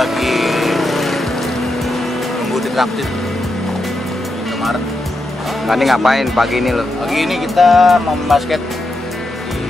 lagi nunggu ditraktir di Maret. Nah, ini ngapain pagi ini lo? Pagi ini kita mau basket di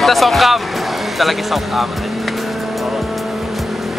Kita sokam. Kita lagi sokam.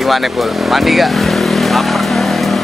Gimana pul? Mandi gak? Lapar.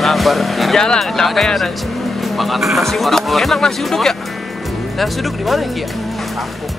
Lapar. Jalan, capean aja. Makan nasi uduk. Enak nasi uduk ya? Nasi uduk di mana ya? Kampung.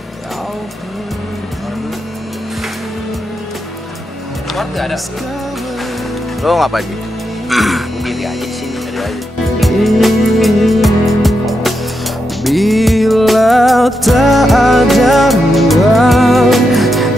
Warga ada. Lo ngapain Ki? Diri aja di sini, diri aja. Bila tak ada ruang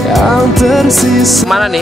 yang tersisa Mana nih?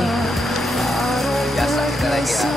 Biasa kita lagi ya.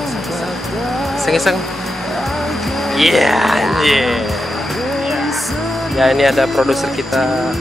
Iseng-iseng. Iya, iya. Ya ini ada produser kita.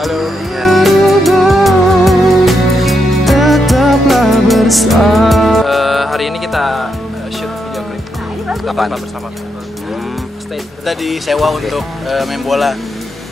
Halo. Tetaplah Eh, hari ini kita eh, shoot video klip. Kapan? Bersama. Stay. Kita disewa untuk eh, main bola.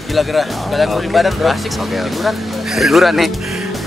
Gila gerah. Sekalian ngurusin badan, Bro. Asik oke. Figuran. Figuran nih.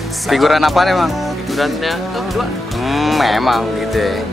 Figuran apa nih emang? Figurannya tuh dua. Hmm, memang gitu ya.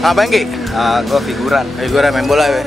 Ngapain, Ki? Ah, gua figuran. Gue main bola, we.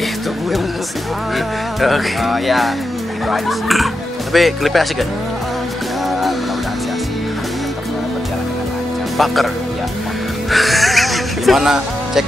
Itu gue musik. Oke. Oh ya, itu aja sih. Tapi klipnya asik kan? Paker. Ya, Gimana? Cek.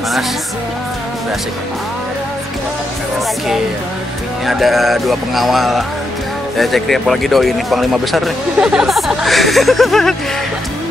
Panas. Udah asik. Oke. Ini ada dua pengawal. Saya cek nih apalagi doi ini panglima besar nih.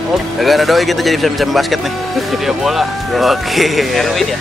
Oh, gara doi kita jadi bisa bisa basket nih. Video bola. Oke. Erwin ya?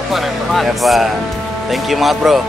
Evan, Evan. Evan. Thank you banget, Bro.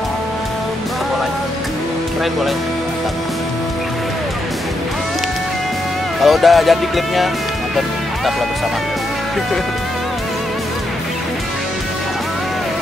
Bolanya. Keren bolanya. Kalau udah jadi klipnya, nonton tetaplah bersama.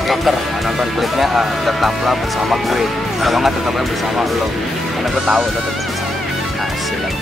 Paker. Nonton klipnya ah, tetaplah bersama gue. Kalau nggak tetaplah bersama lo. Karena gue tahu lo tetap bersama. Asik.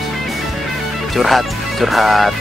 Curhat, curhat.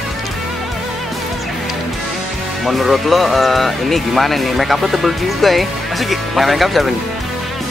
Menurut lo eh, ini gimana nih? Make up lo tebel juga ya? Masih Ki? Yang make up siapa nih?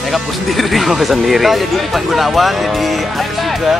Makeup gue sendiri. Oh, sendiri. Kita jadi Ivan Gunawan, jadi artis juga.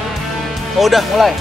Oh udah mulai.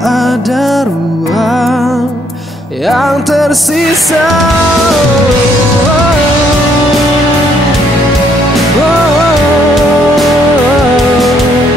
Ada ruang yang tersisa.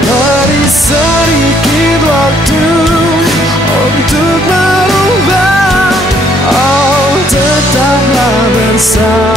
Beri sedikit waktu untuk merubah. Oh tetaplah bersamaku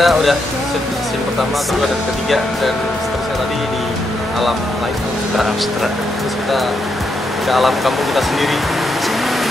kita udah scene pertama, kedua dan ketiga dan seterusnya tadi di alam lain Alam setra. Terus kita ke alam kampung kita sendiri.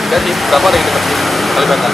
Dan di berapa ada yang dekat sini? Kalimantan.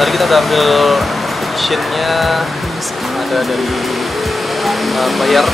Tadi kita udah ambil scene-nya ada dari uh, bayar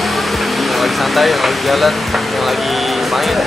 yang lagi santai, yang lagi jalan, yang lagi main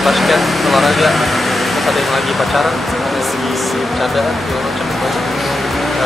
basket, olahraga, terus ada yang lagi pacaran, ada yang lagi bercandaan, segala macam banyak.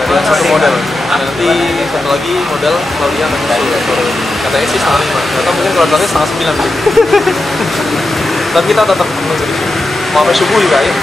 Dan satu model. Nah, nanti satu lagi model Claudia menyusul. Katanya sih setengah lima. Atau mungkin kalau datangnya setengah sembilan. Tapi kita tetap menunggu di sini. Mau sampai subuh juga ya.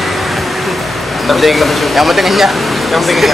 Yang penting, yang penting kenyang. Yang penting ya.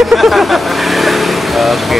Oke.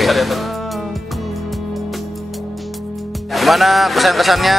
Gimana kesan-kesannya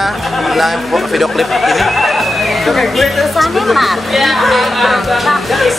tentang video klip ini? Kesannya mantap dari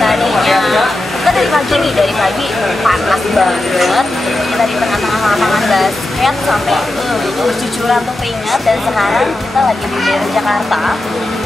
tadinya kita dari pagi nih dari pagi panas banget. Kita di tengah-tengah lapangan basket sampai uh, bercucuran tuh keringat. Dan sekarang kita lagi di daerah Jakarta.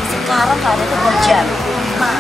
Sekarang keadaan tuh hujan nah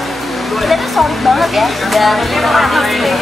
kita tuh solid banget ya. Dan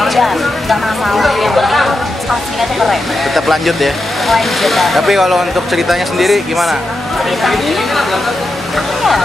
hujan gak masalah yang penting spasinya tuh keren. Tetap lanjut ya. lanjut Tapi kalau untuk ceritanya sendiri gimana? ceritanya ya?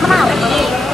Menarik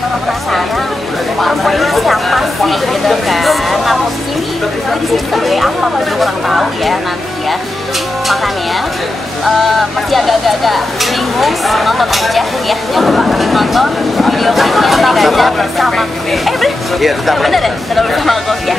kalau penasaran perempuan ini siapa sih gitu kan nah posisi ini gue di sini sebagai apa gue kurang tahu ya nanti ya makanya eh, masih agak-agak bingung nonton aja ya jangan lupa nonton video klipnya tetap aja bersama eh bener Iya, tetap. Bener ya? Tetap bersama aku ya.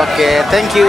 Oke, thank you.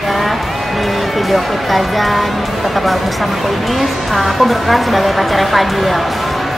ya di video klip Kazan tetaplah bersamaku ini uh, aku berperan sebagai pacarnya Fadil.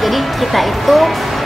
Jadi kita itu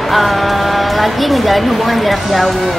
uh, lagi ngejalanin hubungan jarak jauh.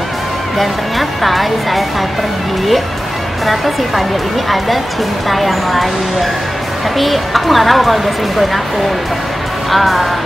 Dan ternyata di saat saya pergi ternyata si Fadil ini ada cinta yang lain. Tapi aku nggak tahu kalau dia selingkuhin aku gitu. Uh,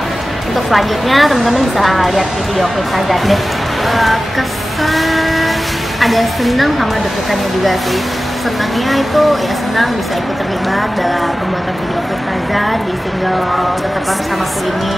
untuk selanjutnya teman-teman bisa lihat video klip Kazan deh. Uh, kesan ada senang sama deg-degannya juga sih. Senangnya itu ya senang bisa ikut terlibat dalam pembuatan video klip Tazan di single Tetaplah Bersamaku ini.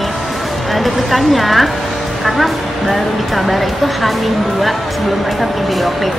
Eh, deg-degannya karena baru dikabar itu Hamin dua sebelum mereka bikin video klip.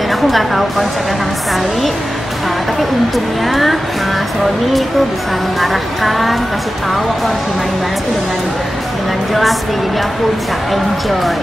Dan aku nggak tahu konsepnya sama sekali. Uh, tapi untungnya Mas Roni itu bisa mengarahkan kasih tahu aku harus gimana gimana itu dengan dengan jelas deh jadi aku bisa enjoy.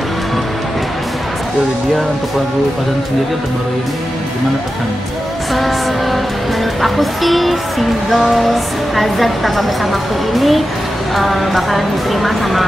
Ya Lydia untuk lagu Kazan sendiri yang terbaru ini gimana kesannya? Eh, menurut aku sih single Hazard Tetaplah Bersamaku ini eh, bakalan diterima sama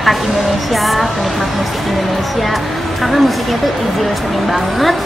masyarakat Indonesia, penikmat musik Indonesia karena musiknya tuh easy listening banget.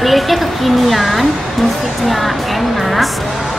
Liriknya kekinian, musiknya enak.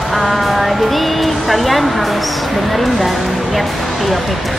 Eh, jadi kalian harus dengerin dan lihat video klipnya